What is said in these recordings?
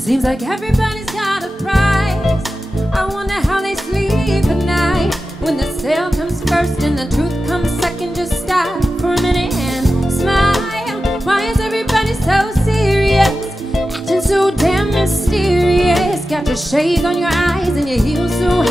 Seems like everybody's got a price. I wonder how they sleep at night when the sale comes first and the truth comes second. Just stop for a minute and smile. Why is everybody so serious? Acting so damn mysterious. Got your shades on your eyes and your heels so high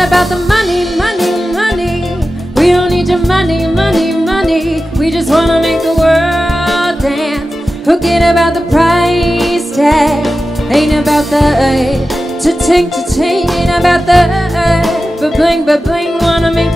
not about the money, money, money. We don't need your money, money, money. We just wanna make the world dance. Forget about the price tag. Ain't about the uh, cha-ching, cha-ching. Ain't about the uh, but bling, but bling. Wanna make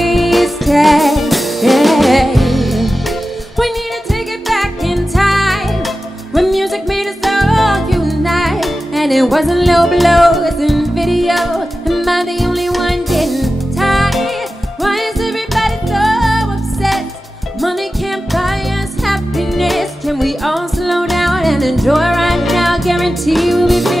And it wasn't low blows and videos. Am I the only one getting tired? Why is everybody so upset? Money can't buy us happiness. Can we all slow down and enjoy right now? Guarantee we'll be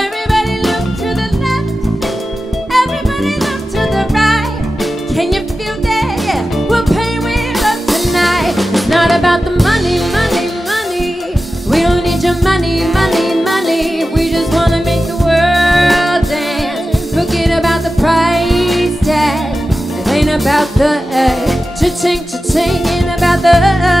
the uh, cha-ching, cha-ching. Ain't about the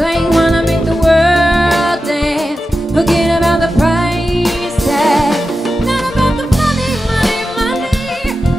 ba-bang. Wanna make the world dance. Forget about the price tag. Not about the money, money, money.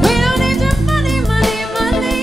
We don't need your money, money, money.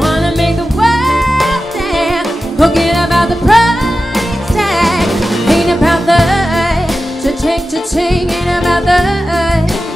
Wanna make the world dance. Forget about the price tag. Ain't about the. Ain't about the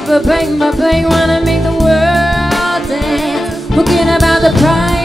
ba-bang, ba-bang. Wanna make the world dance. Forget about the price